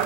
오,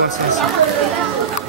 왔어, 왔어.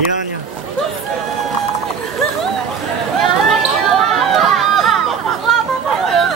미안해. 와 파파요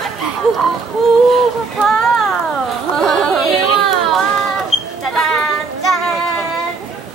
오 파파 대박 짜잔 짠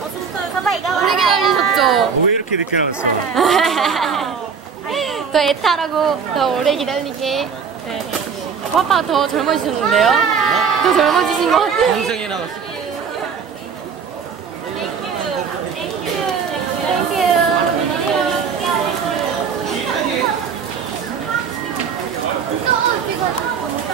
파파 이거 오래 기다리셨죠? 왜 이렇게 늦게 나왔어? 더 애타라고 더 오래 기다리게 네. 파파 더 젊어지셨는데요? 더 젊어지신 것 같아요 동생이 나왔어.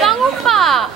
짱 오빠.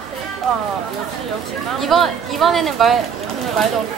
이번 이번에는 말 오늘 말도 없어.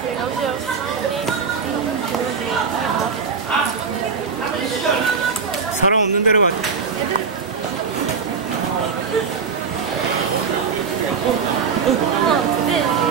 사람 없는 데로 가.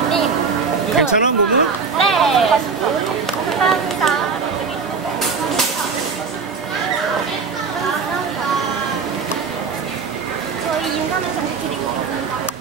님. 괜찮아, 몸은? 네. 감사합니다. 저희 인사는 전해드리고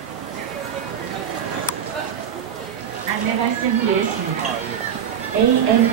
안내 말씀드리겠습니다. ANA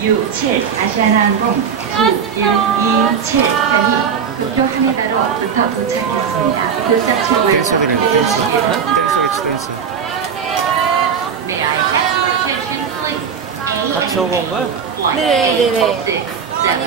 867 아시아나항공 9127 편이 도쿄 하네다로부터 도착했습니다. 도착 출구에 댄서들이네, 댄서. 댄서 같이 댄서. Please? 같이 온 거야? 네네네. Six, seven,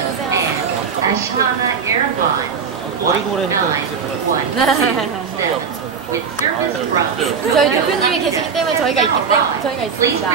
저희 대표님이 계시기 때문에 저희가 있기 때문에 저희가 있습니다.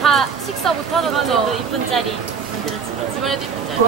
다 식사부터 먼저 이쁜 자리 만들어주세요. 이번에도 이쁜 자리.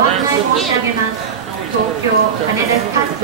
도쿄 가네다 스타트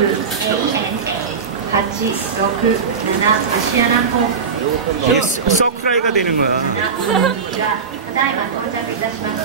서프라이가 되는 거야.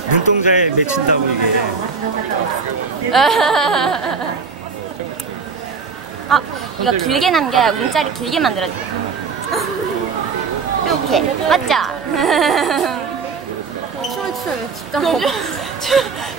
눈동자에 맺힌다고 이게. 아, 이거 길게 남겨야 문자를 길게 만들어줘. 이렇게. 맞죠? 춤을 추는 직감.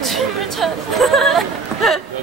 춤을 춰.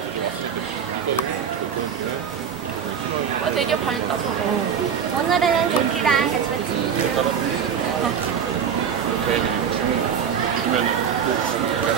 요. 어, 되게 밝다, 오늘은 덕기랑 같이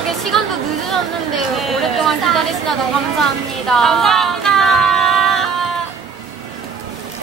이게 시간도 늦으셨는데 오랫동안 기다리시나도 감사합니다. 감사합니다.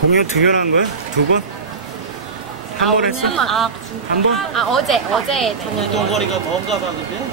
공연 두번 한 거야? 두 번? 한번 했어? 아, 한 번? 아 어제 어제 저녁에 이동거리가 뭔가 봐, 근데?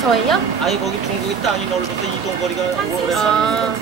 저희요? 아니, 거기 중국이 땅이 넓어서 이동거리가 오래 아,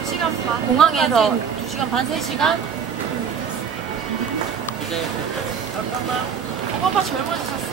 공항에서 2시간 반, 3시간? 이제 오빠 젊어지셨어.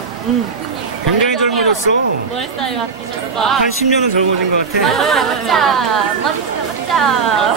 굉장히 젊어졌어. 머리 스타일 바뀌셨어. 한 10년은 젊어진 것 같아. 맞자 멋있어 맞자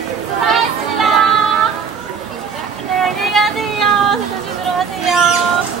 수고하셨습니다 네 안녕히 가세요 조심히 들어가세요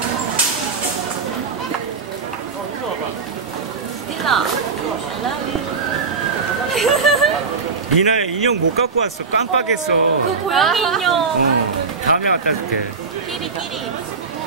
이날 인형 못 갖고 왔어. 깜빡했어. 그 고양이 인형. 어, 다음에 갖다 줄게. 끼리끼리.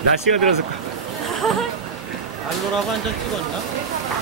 날씨가 들어서 깜- 알로라고 한 장 찍었나?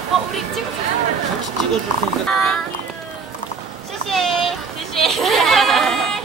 어, 우리 찍었어. 같이 찍어줄 테니까. 시시 시시. 어떡해.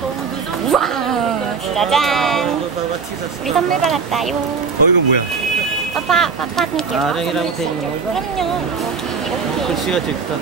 너무 늦었어. 우와 짜잔. 우리 선물 받았다요 어, 이거 뭐야? 파파 파파님께 아령이라고 돼 있는 건가? 그럼요 여기 이렇게 글씨가 적다.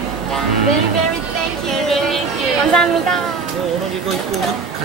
Very very thank you. Thank you. 감사합니다. 너 오늘 이거 입고 오면 같이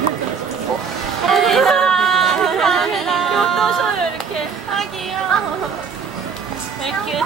먹자. 감사합니다. 어떠셔요, 이렇게. 하기요. Thank you.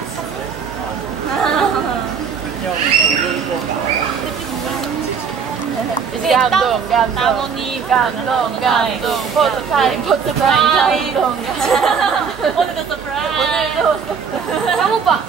감동, 감동. 나머니, 감동 감동 포토타임 포토타임 감동 감동 오늘도 서프라이즈 오늘도 상오빠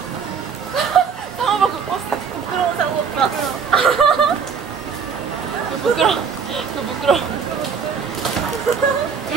상오빠 그 버스 부끄러운 상오빠 그 부끄러 그 부끄러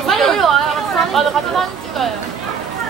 빨리 와요 맞아 같이 사진 찍어요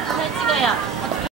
사진 찍어요